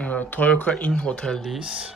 Ee, Toyota Inn Hotel'deyiz.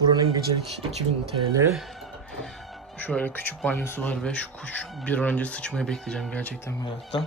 Buranın gecelik 2000 TL. Şöyle küçük banyosu var ve şu kuş bir an önce sıçmayı bekleyeceğim gerçekten meraktan.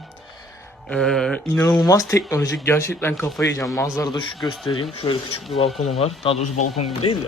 Ee, inanılmaz teknolojik. Gerçekten kafayı yiyeceğim. Manzarada şu göstereyim. Şöyle küçük bir balkonu var. Daha doğrusu balkon gibi değil de.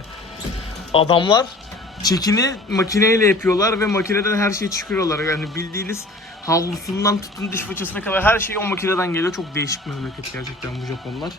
Adamlar çekini makineyle yapıyorlar ve makineden her şeyi çıkarıyorlar. Yani bildiğiniz havlusundan tutun diş fırçasına kadar her şey o makineden geliyor. Çok değişik bir memleket gerçekten bu Japonlar.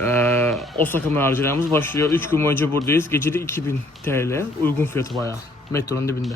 Ee, Osaka maceramız başlıyor. 3 gün boyunca buradayız. Gecede 2000 TL. Uygun fiyatı bayağı. Metronun dibinde.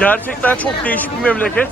Gerçekten çok değişik bir memleket.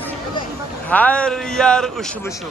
Her yer ışıl ışıl.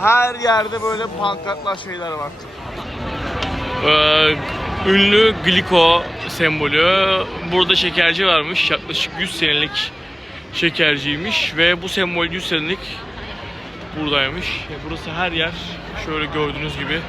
Her yerde böyle pankartlar şeyler var. Ee, ünlü Gliko sembolü. Burada şekerci varmış. Yaklaşık 100 senelik şekerciymiş ve bu sembol 100 senelik buradaymış. Ya Burası her yer şöyle gördüğünüz gibi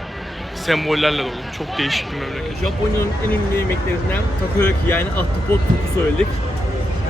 sembollerle dolu. Çok değişik bir memleket. Japonya'nın en ünlü yemeklerinden takoyaki yani ahtapot topu söyledik.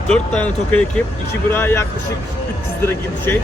4 tane takoyaki, 2 bira yaklaşık 300 lira gibi bir şey.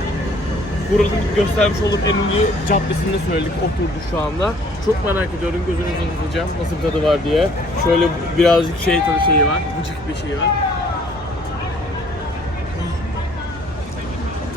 Burada göstermiş olduğum en ünlü caddesinde söyledik. Oturduk şu anda. Çok merak ediyorum. Gözünüzü tutacağım. Nasıl bir tadı var diye. Şöyle birazcık şey tadı şeyi var. Vıcık bir şey var.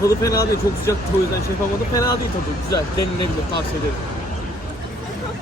Tadı fena değil. Çok sıcak o yüzden şey yapamadım. Fena değil tadı. Güzel. Denilebilir. Tavsiye ederim.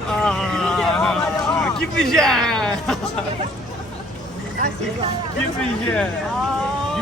Aaa! Gideceğim! Gideceğim! Şey? Şey? Give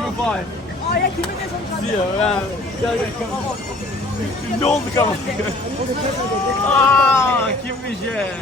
me five. See ya man. Gel gel. Ne olduk ama? Aaa! Gideceğim!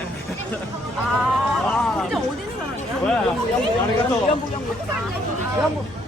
Aaa! Aaa! Aaa! Aaa! Aaa! Aaa!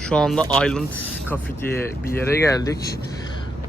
Şu anda Island Cafe diye bir yere geldik.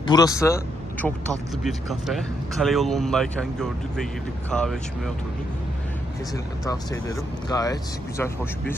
Burası çok tatlı bir kafe. Kale yolundayken gördük ve girdik kahve içmeye oturduk. Kesinlikle tavsiye ederim. Gayet güzel, hoş bir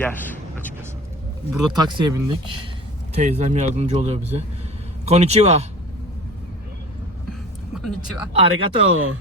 yer açıkçası. Burada taksiye bindik. Teyzem yardımcı oluyor bize. Konnichiwa. Konnichiwa. Arigato.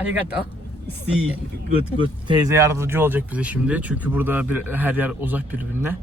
Arigato. Si, good good. Teyze yardımcı olacak bize şimdi. Çünkü burada bir, her yer uzak birbirine.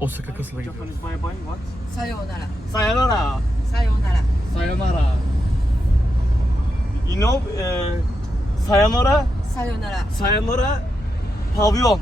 Osaka kasına gidiyoruz. Japanese bye bye what? Sayonara. Sayonara. Sayonara. Sayonara. You know, e, sayonara, Sayonara. sayonara pavyon.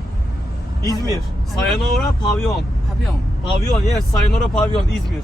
İzmir. Sayonara pavyon. Pavyon. Pavyon, yes. Sayonara pavyon, İzmir.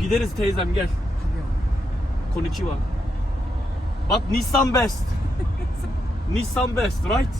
Gideriz teyzem gel. Pavyon. Konnichiwa. But Nissan best. Nissan best, right?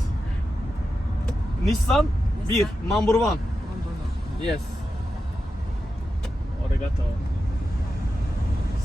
Nissan 1, number one. Yes. Arigato.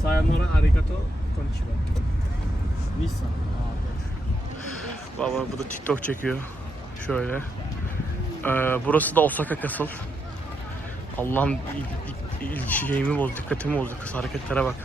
Sayonara arigato. Konnichiwa. Nissan. Baba bu da TikTok çekiyor. Şöyle. Ee, burası da Osaka Castle. Allah'ım il- il- il- şeyimi bozdu, dikkatimi bozdu kız hareketlere bak.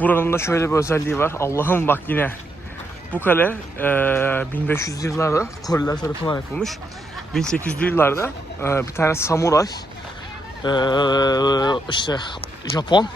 Buranın da şöyle bir özelliği var. Allah'ım bak yine. Bu kale e, 1500'lü yıllarda Koreliler tarafından yapılmış. 1800'lü yıllarda e, bir tane samuray e, işte Japon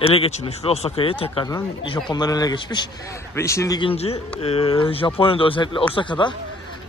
ele geçirmiş ve Osaka'yı tekrardan Japonların ele geçmiş. Ve işin ilginci e, Japonya'da özellikle Osaka'da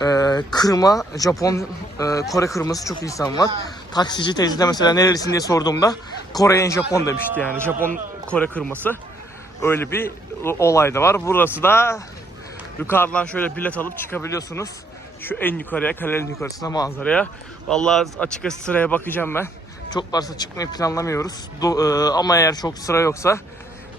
e, kırma Japon e, Kore kırması çok insan var. Taksici teyze de mesela nerelisin diye sorduğumda Kore'nin Japon demişti yani. Japon Kore kırması. Öyle bir olay da var. Burası da yukarıdan şöyle bilet alıp çıkabiliyorsunuz. Şu en yukarıya, kalenin yukarısına manzaraya. Vallahi açıkçası sıraya bakacağım ben. Çok varsa çıkmayı planlamıyoruz. Do- e, ama eğer çok sıra yoksa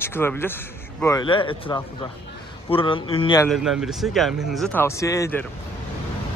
çıkılabilir. Böyle etrafı da. Buranın ünlü yerlerinden birisi. Gelmenizi tavsiye ederim.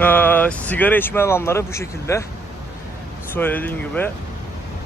Ee, sigara içme alanları bu şekilde. Söylediğim gibi.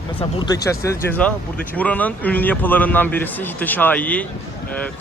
Mesela burada içerseniz ceza, burada. Buranın ünlü yapılarından birisi Hiteshai e,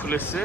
Kulesi.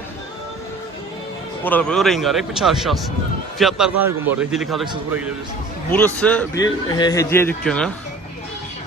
Burada böyle rengarenk bir çarşı aslında. Fiyatlar daha uygun bu arada. Hediyelik alacaksanız buraya gelebilirsiniz. Burası bir e, hediye dükkanı.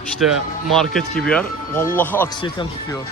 İşte market gibi yer. Vallahi aksiyeten tutuyor.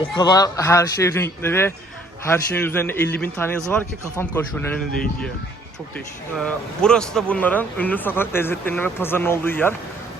O kadar her şey renkli ve her şeyin üzerinde 50 bin tane yazı var ki kafam karışıyor ne değil diye. Çok değişik. Ee, burası da bunların ünlü sokak lezzetlerinin ve pazarın olduğu yer.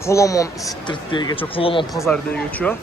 Kolomon Street diye geçiyor. Kolomon Pazar diye geçiyor.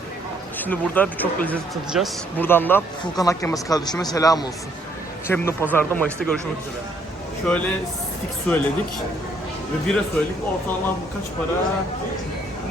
Şimdi burada birçok lezzet tadacağız. Buradan da Furkan Akyemez kardeşime selam olsun. Camden Pazar'da Mayıs'ta görüşmek üzere. Şöyle stick söyledik ve bira söyledik. Ortalama bu kaç para?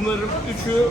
Bunların üçü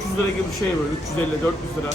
300 lira gibi bir şey böyle. 350 400 lira.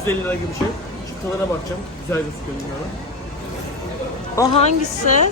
350 lira gibi bir şey. tadına bakacağım. Güzel gözüküyor bilmiyorum. O hangisi?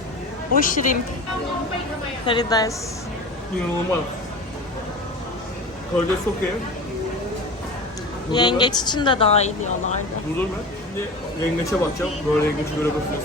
Bu shrimp. Karides. İnanılmaz. Karides çok iyi. Yengeç için de daha iyi diyorlardı. Burada ben şimdi yengeçe bakacağım. Böyle yengeçi görebilirsiniz.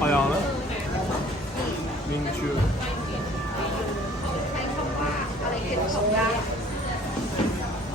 Ayağına. Yengeçi yiyorum.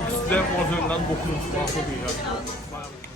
İkisi de dokunmuş falan çok iyi yani.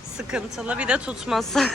Sıkıntılı bir de tutması.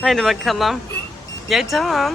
Hadi bakalım. Ya tamam.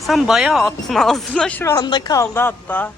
Sen bayağı attın ağzına şu anda kaldı hatta.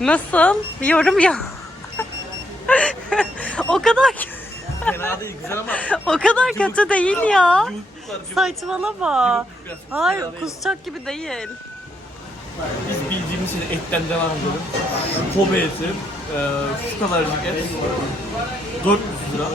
Nasıl? Yorum ya. o kadar Fena değil güzel ama o kadar kötü değil ya. Saçmalama. biraz Hayır kusacak gibi değil. Biz bildiğimiz şey etten devam edelim. Kobe eti, e, şu kadarcık et, 400 lira.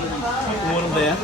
Umarım değer.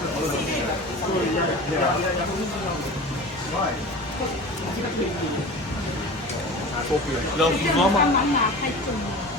Çok iyi. Biraz tuzlu ama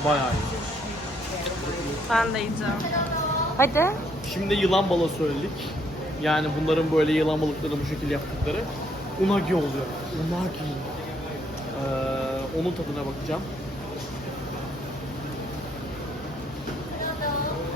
bayağı iyi. Ben de yiyeceğim. Hadi. Şimdi yılan balığı söyledik. Yani bunların böyle yılan balıkları bu şekilde yaptıkları unagi oluyor. Unagi. Ee, onun tadına bakacağım.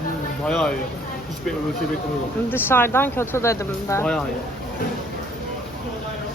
Hmm, bayağı iyi. Hiç böyle bir şey beklemiyordum. Dışarıdan kötü dedim de. Bayağı iyi.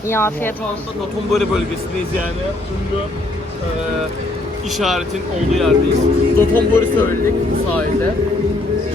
İyi afiyet olsun. anda Dotonbori bölgesindeyiz yani. Ünlü e, işaretin olduğu yerdeyiz. Dotonbori söyledik bu sahilde.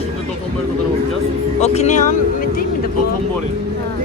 Şimdi Dotonbori tadına bakacağız. Okinawa değil miydi bu? Dotonbori.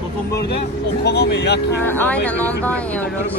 Dotonbori'de okonomiyaki. Ha, aynen, ondan yiyoruz.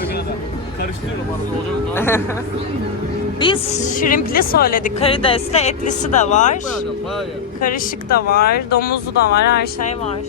Karıştırıyorum arada olacak. Biz shrimpli söyledik. Karidesli etlisi de var. Bayağı bayağı. Karışık da var. Domuzu da var. Her şey var.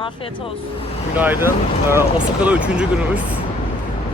Afiyet olsun. Günaydın. Ee, Osaka'da üçüncü günümüz.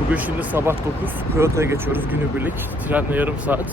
Bugün şimdi sabah 9. Kyoto'ya geçiyoruz günübirlik. Trenle yarım saat.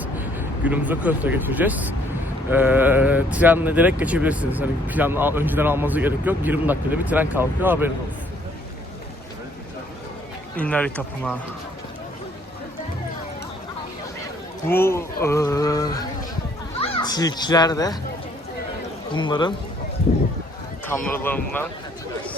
Günümüzü Kyoto'ya geçireceğiz. Ee, trenle direkt geçebilirsiniz. Hani plan önceden almanıza gerek yok. 20 dakikada bir tren kalkıyor haberiniz olsun. İnari Tapınağı. Bu e, tilkiler de bunların tanrılarından,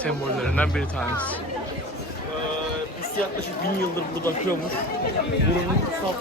sembollerinden bir tanesi. Ee, biz yaklaşık bin yıldır burada akıyormuş. Buranın kutsal.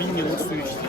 Bin yıllık su içtik.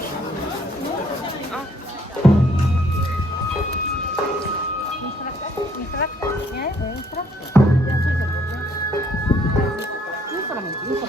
Burası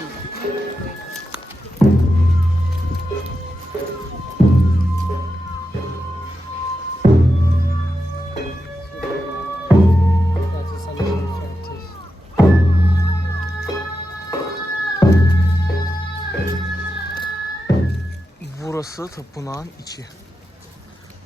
tapınağın içi.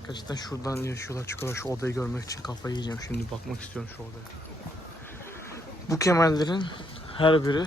Gerçekten şuradan yaşıyorlar çıkıyorlar şu odayı görmek için kafayı yiyeceğim şimdi bakmak istiyorum şu odaya. Bu kemerlerin her biri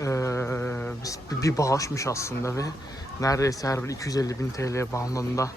eee, bir- bir bağışmış aslında ve neredeyse her biri 250 bin TL bandında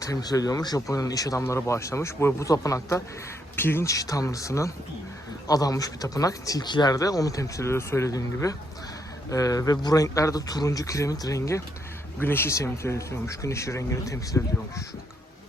temsil ediyormuş. Japonya'nın iş adamları bağışlamış. Bu, bu tapınakta pirinç tanrısının adanmış bir tapınak. Tilkiler de onu temsil ediyor söylediğim gibi. Eee, ve bu renklerde turuncu kiremit rengi güneşi temsil ediyormuş. Güneşi rengini temsil ediyormuş.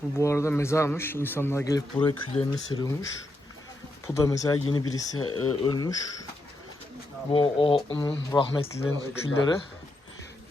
Bu arada mezarmış. İnsanlar gelip buraya küllerini seriyormuş. Bu da mesela yeni birisi e, ölmüş. Bu o onun rahmetlinin külleri,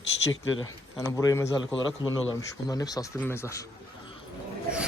çiçekleri. Yani burayı mezarlık olarak kullanıyorlarmış. Bunların hepsi aslında bir mezar.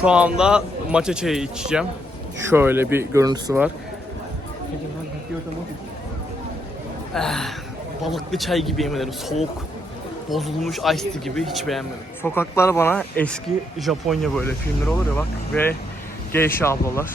Şu anda maça çayı içeceğim. Şöyle bir görüntüsü var. Ah, balıklı çay gibi yemin ederim. Soğuk, bozulmuş iced tea gibi hiç beğenmedim. Sokaklar bana eski Japonya böyle filmleri olur ya bak ve geisha ablalar.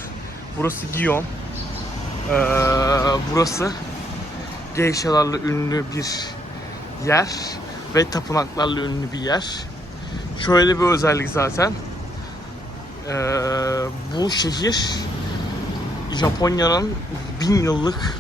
Burası Gion. Ee, burası geishalarla ünlü bir yer ve tapınaklarla ünlü bir yer. Şöyle bir özellik zaten. Ee, bu şehir Japonya'nın bin yıllık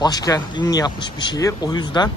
başkentliğini yapmış bir şehir. O yüzden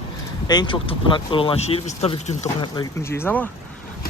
en çok tapınaklar olan şehir. Biz tabii ki tüm tapınaklara gitmeyeceğiz ama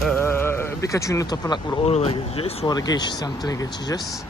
eee, birkaç ünlü tapınak var. Oralara geleceğiz. Sonra Geisha semtine geçeceğiz.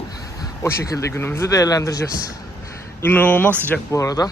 O şekilde günümüzü değerlendireceğiz. İnanılmaz sıcak bu arada.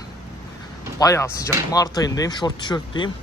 Bayağı sıcak. Mart ayındayım. Short tişörtteyim.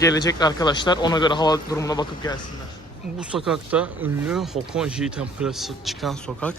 Gelecek arkadaşlar ona göre hava durumuna bakıp gelsinler. Bu sokakta ünlü Hokonji temperası çıkan sokak.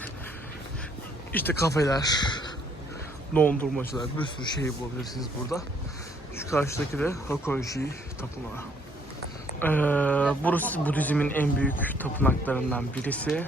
İşte kafeler, dondurmacılar, bir sürü şey bulabilirsiniz burada. Şu karşıdaki de Hokonji tapınağı. Ee, burası Budizmin en büyük tapınaklarından birisi.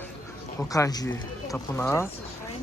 Hokanji tapınağı.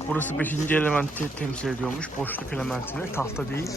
Burası 5. elementi temsil ediyormuş. Boşluk elementini. Tahta değil.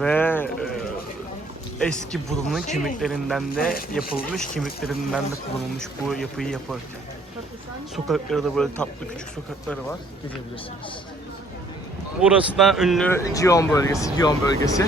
Ve e, eski Buda'nın kemiklerinden de yapılmış, kemiklerinden de kullanılmış bu yapıyı yaparken. Sokakları da böyle tatlı küçük sokakları var. Gezebilirsiniz. Burası da ünlü Gion bölgesi, Gion bölgesi.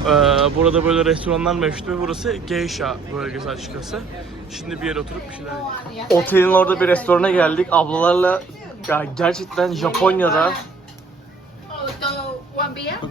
Ee, burada böyle restoranlar meşhur ve burası Geisha bölgesi açıkçası. Şimdi bir yere oturup bir şeyler yiyelim. Otelin orada bir restorana geldik. Ablalarla ya gerçekten Japonya'da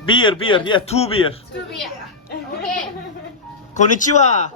beer? beer yeah two beer. Two beer. Okay. Konnichiwa.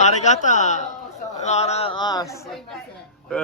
Arigata. Ara as Ee,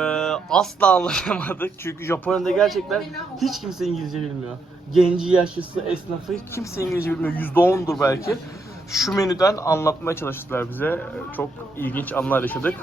asla anlaşamadık çünkü Japonya'da gerçekten hiç kimse İngilizce bilmiyor. Genci, yaşlısı, esnafı kimse İngilizce bilmiyor. %10'dur belki. Şu menüden anlatmaya çalıştılar bize. Çok ilginç anlar yaşadık.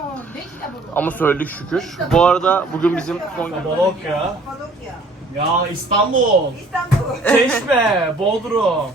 Ama söyledik şükür. Bu arada bugün bizim son gün. Bologna. Ya İstanbul. Çeşme, Bodrum.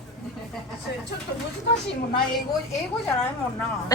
ちょっと難しいもんな英語英語じゃないもんな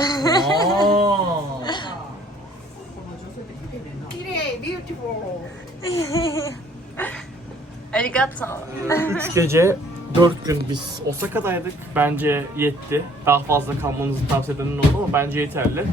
beautiful. Arigato. Ee, üç gece dört gün biz Osaka'daydık. Bence yetti. Daha fazla kalmanızı tavsiye edenin oldu ama bence yeterli.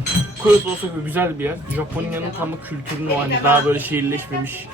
Kyoto Osaka güzel bir yer. Japonya'nın tam kültürünü o hani daha böyle şehirleşmemiş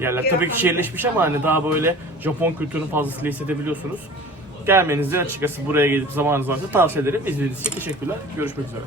yerler. Tabii ki şehirleşmiş ama hani daha böyle Japon kültürünü fazlasıyla hissedebiliyorsunuz. Gelmenizi açıkçası buraya gelip zamanınız varsa tavsiye ederim. İzlediğiniz için teşekkürler. Görüşmek üzere.